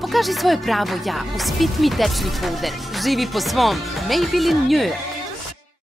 Pokaži svoje pravo ja, uz Fit Me tečni puder, živi po svom, Maybelline New